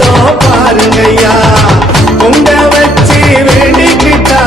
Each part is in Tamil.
வருதோ பாருங்கய்யா. உங்க வச்சு வேண்டிக்கிட்டா.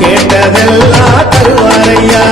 கேட்டதெல்லாம் தருவாரையா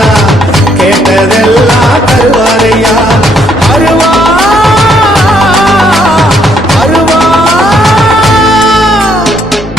கேட்டதெல்லாம் தருவாரையா அருவா அருவா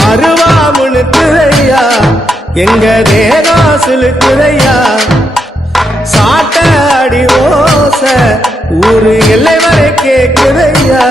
அருவா முழுத்துறையா எங்க தேகா சுழுத்துறையா சாட்டாடி ஓச ஊரு எல்லை வரை கேட்குதையா